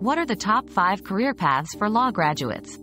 What are the top five career paths for law graduates?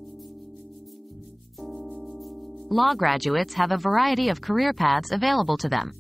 Law graduates have a variety of career paths available to them.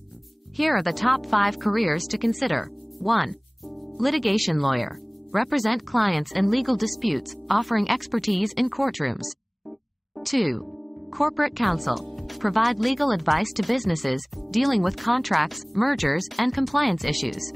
Here are the top five careers to consider. 1. Litigation lawyer. Represent clients in legal disputes, offering expertise in courtrooms. 2. Corporate counsel. Provide legal advice to businesses, dealing with contracts, mergers, and compliance issues.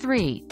3.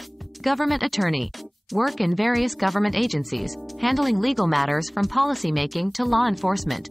Government attorney. Work in various government agencies, handling legal matters from policymaking to law enforcement.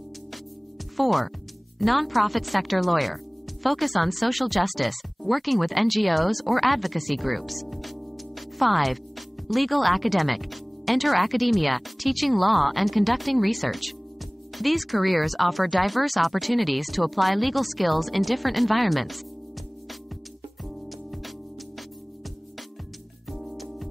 4. Nonprofit sector lawyer. Focus on social justice, working with NGOs or advocacy groups. 5. Legal academic. Enter academia, teaching law and conducting research. These careers offer diverse opportunities to apply legal skills in different environments,